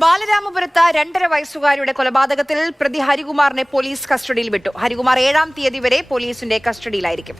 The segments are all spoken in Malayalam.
ബാലരാമപുരത്ത് രണ്ടര വയസ്സുകാരിയുടെ കൊലപാതകത്തിൽ പ്രതി ഹരികുമാറിനെ പോലീസ് കസ്റ്റഡിയിൽ വിട്ടു. ഹരികുമാർ ഏഴാം തീയതി വരെ പോലീസിന്റെ കസ്റ്റഡിയിലായിരിക്കും.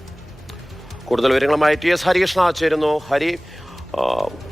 കൂടുതൽ വിവരങ്ങളുമായി ടി എസ് ഹരികൃഷ്ണ ചേരുന്നു. ഹരി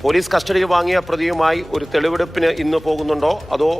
പോലീസ് കസ്റ്റഡിയിൽ വാങ്ങിയ പ്രതിയുമായി ഒരു തെളിവെടുപ്പിന് ഇന്ന് പോകുന്നുണ്ടോ? അതോ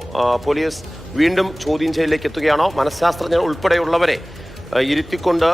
പോലീസ് വീണ്ടും ചോദ്യം ചെയ്യലിലേക്ക് എത്തുകയാണോ? മനഃശാസ്ത്രജ്ഞർ ഉൾപ്പെടെയുള്ളവരെ ഇരുത്തിക്കൊണ്ട്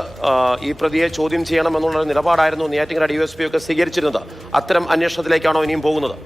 ഈ പ്രതിയെ ചോദ്യം ചെയ്യണമെന്നുള്ള നിലപാടായിരുന്നു നെയ്യാറ്റിങ്കര ഡി എസ് പി ഒക്കെ സ്വീകരിച്ചിരുന്നത്. അത്തരം അന്വേഷണത്തിലേക്കാണോ ഇനിയും പോകുന്നത്?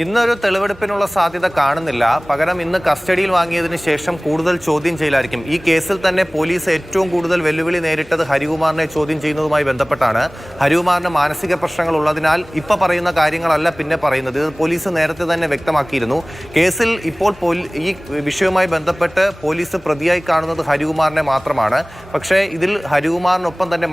ഇന്നൊരു തെളിവെടുപ്പിനുള്ള സാധ്യത കാണുന്നില്ല. പകരം ഇന്ന് കസ്റ്റഡിയിൽ വാങ്ങിയതിന് ശേഷം കൂടുതൽ ചോദ്യം ചെയ്യലായിരിക്കും. ഈ കേസിൽ തന്നെ പോലീസ് ഏറ്റവും കൂടുതൽ വെല്ലുവിളി നേരിട്ടത് ഹരികുമാറിനെ ചോദ്യം ചെയ്യുന്നതുമായി ബന്ധപ്പെട്ടാണ്. ഹരികുമാറിന് മാനസിക പ്രശ്നങ്ങൾ ഉള്ളതിനാൽ ഇപ്പൊ പറയുന്ന കാര്യങ്ങളല്ല പിന്നെ പറയുന്നത്. ഇത് പോലീസ് നേരത്തെ തന്നെ വ്യക്തമാക്കിയിരുന്നു. കേസിൽ ഇപ്പോൾ ഈ വിഷയവുമായി ബന്ധപ്പെട്ട് പോലീസ് പ്രതിയായി കാണുന്നത് ഹരികുമാറിനെ മാത്രമാണ്. പക്ഷേ ഇതിൽ ഹരികുമാറിനൊപ്പം തന്നെ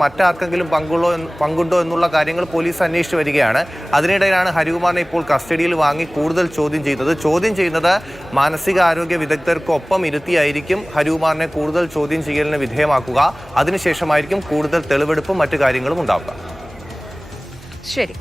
മറ്റാർക്കെങ്കിലും പങ്കുള്ളോ പങ്കുണ്ടോ എന്നുള്ള കാര്യങ്ങൾ പോലീസ് അന്വേഷിച്ചു വരികയാണ്. അതിനിടയിലാണ് ഹരികുമാറിനെ ഇപ്പോൾ കസ്റ്റഡിയിൽ വാങ്ങി കൂടുതൽ ചോദ്യം ചെയ്യുന്നത്. ചോദ്യം ചെയ്യുന്നത് മാനസികാരോഗ്യ വിദഗ്ധർക്കൊപ്പം ഇരുത്തിയായിരിക്കും ഹരികുമാറിനെ കൂടുതൽ ചോദ്യം ചെയ്യലിന് വിധേയമാക്കുക. അതിനുശേഷമായിരിക്കും കൂടുതൽ തെളിവെടുപ്പും മറ്റു കാര്യങ്ങളും ഉണ്ടാവുക. ശരി.